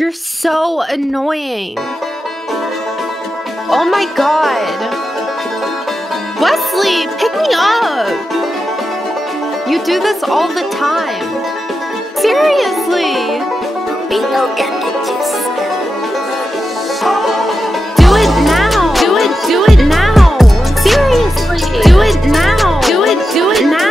You're so annoying. Oh my god. Wesley, pick me up. You do this all the time.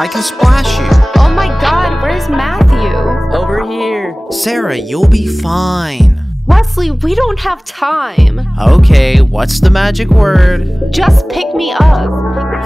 I can splash you. Oh my god, where's Matthew? Over here. Sarah, you'll be fine. Wesley, we don't have time. Okay, what's the magic word? Just pick me up.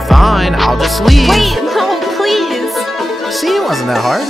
Fine, I'll just leave. Wait, no, please. See, it wasn't that hard.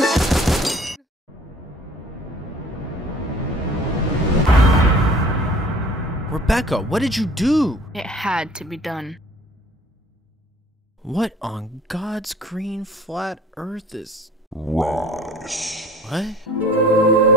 Rebecca, what did you do? It had to be done. What on God's green flat earth is. Rise. What?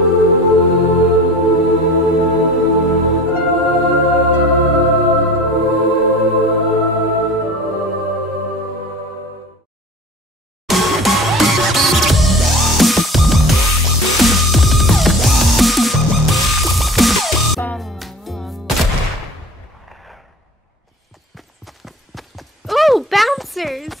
bouncers.